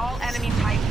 all enemy types.